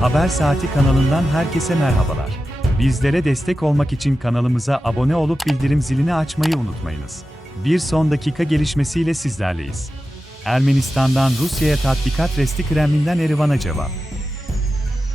Haber Saati kanalından herkese merhabalar. Bizlere destek olmak için kanalımıza abone olup bildirim zilini açmayı unutmayınız. Bir son dakika gelişmesiyle sizlerleyiz. Ermenistan'dan Rusya'ya tatbikat resti Kremlin'den Erivan'a cevap.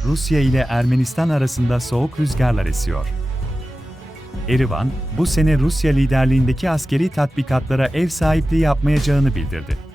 Rusya ile Ermenistan arasında soğuk rüzgarlar esiyor. Erivan, bu sene Rusya liderliğindeki askeri tatbikatlara ev sahipliği yapmayacağını bildirdi.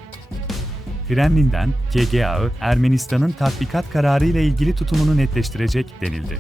Kremlin'den, KGA'ı, Ermenistan'ın tatbikat kararı ile ilgili tutumunu netleştirecek denildi.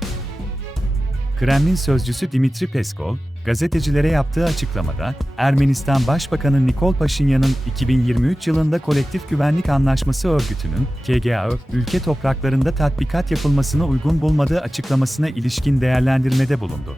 Kremlin sözcüsü Dimitri Peskov, gazetecilere yaptığı açıklamada, Ermenistan Başbakanı Nikol Paşinyan'ın 2023 yılında Kolektif Güvenlik Anlaşması örgütünün, KGA'ı, ülke topraklarında tatbikat yapılmasına uygun bulmadığı açıklamasına ilişkin değerlendirmede bulundu.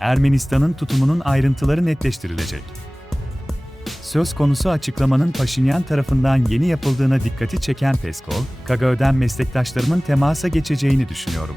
Ermenistan'ın tutumunun ayrıntıları netleştirilecek. Söz konusu açıklamanın Paşinyan tarafından yeni yapıldığına dikkati çeken Peskov, KGÖ'den meslektaşlarımın temasa geçeceğini düşünüyorum.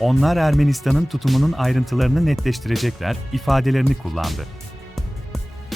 Onlar Ermenistan'ın tutumunun ayrıntılarını netleştirecekler, ifadelerini kullandı.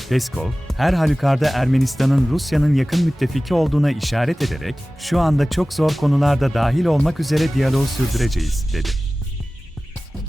Peskov, her halükarda Ermenistan'ın Rusya'nın yakın müttefiki olduğuna işaret ederek, şu anda çok zor konularda dahil olmak üzere diyaloğu sürdüreceğiz, dedi.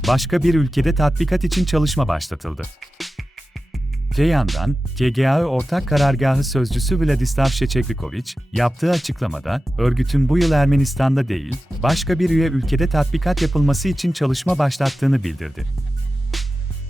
Başka bir ülkede tatbikat için çalışma başlatıldı. Öte yandan, KGA'ı Ortak Karargahı Sözcüsü Vladislav Şeçekrikoviç, yaptığı açıklamada, örgütün bu yıl Ermenistan'da değil, başka bir üye ülkede tatbikat yapılması için çalışma başlattığını bildirdi.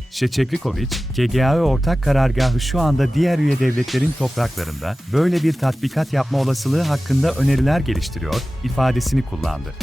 Şeçekrikoviç, KGA'ı Ortak Karargahı şu anda diğer üye devletlerin topraklarında böyle bir tatbikat yapma olasılığı hakkında öneriler geliştiriyor, ifadesini kullandı.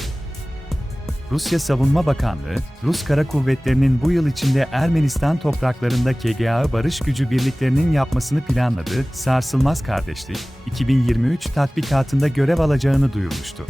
Rusya Savunma Bakanlığı, Rus Kara Kuvvetleri'nin bu yıl içinde Ermenistan topraklarında KGA barış gücü birliklerinin yapmasını planladığı Sarsılmaz Kardeşlik, 2023 tatbikatında görev alacağını duyurmuştu.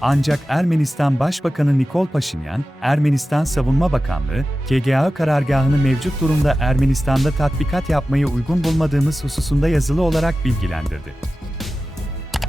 Ancak Ermenistan Başbakanı Nikol Paşinyan, Ermenistan Savunma Bakanlığı, KGA karargahını mevcut durumda Ermenistan'da tatbikat yapmayı uygun bulmadığımız hususunda yazılı olarak bilgilendirdi.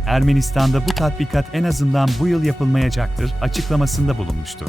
Ermenistan'da bu tatbikat en azından bu yıl yapılmayacaktır açıklamasında bulunmuştu.